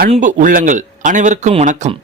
அன்பு உள்ளங்கள் அனைவருக்கும் வணக்கம்.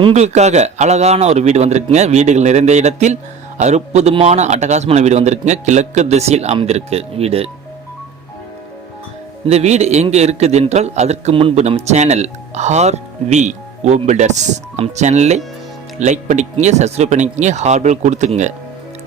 உங்களுக்காக அழகான ஒரு வீடு வந்திருக்குங்க. வீடுகள் நிறைந்த இடத்தில் அற்புதமான அட்டகாசமான வீடு வந்திருக்குங்க. கிழக்கு திசையில் அமைந்திருக்கு வீடு. இந்த வீடு எங்கே இருக்குது என்றால் அதற்கு முன்பு நம்ம சேனல் ஹார் வி ஓம் பில்டர்ஸ் நம்ம சேனலை லைக் பண்ணிக்கங்க சப்ஸ்கிரைப் பண்ணிக்கங்க ஹார்பில் கொடுத்துங்க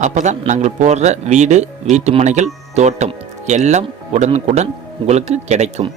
அப்போ தான் நாங்கள் போடுற வீடு வீட்டு மனைகள் தோட்டம் எல்லாம் உடனுக்குடன் உங்களுக்கு கிடைக்கும்.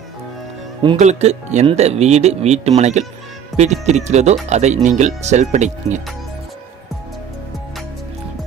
உங்களுக்கு எந்த வீடு வீட்டு மனைகள் பிடித்திருக்கிறதோ அதை நீங்கள் செல் பண்ணிக்கங்க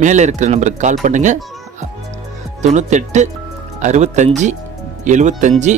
மேலே இருக்கிற நம்பருக்கு கால் பண்ணுங்க. தொண்ணூத்தெட்டு அறுபத்தஞ்சி எழுபத்தஞ்சி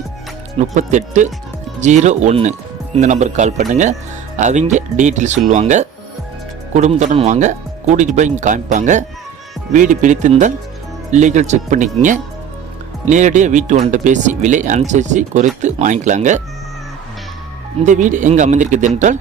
முப்பத்தெட்டு ஜீரோ ஒன்று இந்த நம்பருக்கு கால் பண்ணுங்க. அவங்க டீட்டெயில் சொல்லுவாங்க. குடும்பத்துடன் வாங்க. கூட்டிகிட்டு போய் இங்கே காமிப்பாங்க. வீடு பிடித்திருந்தால் லீகல் செக் பண்ணிக்கங்க. நேரடியாக வீட்டு ஒன்றை பேசி விலை அனுசரித்து குறைத்து வாங்கிக்கலாங்க. இந்த வீடு எங்கே அமைந்திருக்குது என்றால்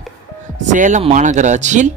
சேலம் மாநகராட்சியில்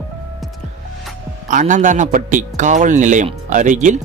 அன்னதானப்பட்டி காவல் நிலையம் அருகில்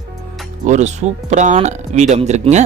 ஒரு சூப்பரான வீடு அமைஞ்சிருக்குங்க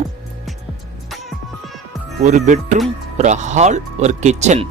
ஒரு பெட்ரூம் ஒரு ஹால் ஒரு கிச்சன்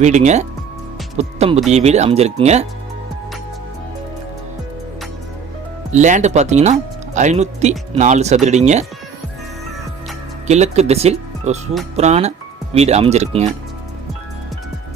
வீடுங்க. புத்தம் புதிய வீடு அமைஞ்சிருக்குங்க லேண்டு பார்த்தீங்கன்னா ஐநூற்றி நாலு சதுரடிங்க. கிழக்கு திசையில் ஒரு சூப்பரான வீடு அமைஞ்சிருக்குங்க.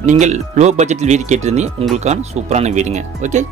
நீங்கள் லோ பட்ஜெட்டில் வீடு கேட்டிருந்தீங்க உங்களுக்கான சூப்பரான வீடுங்க. ஓகே?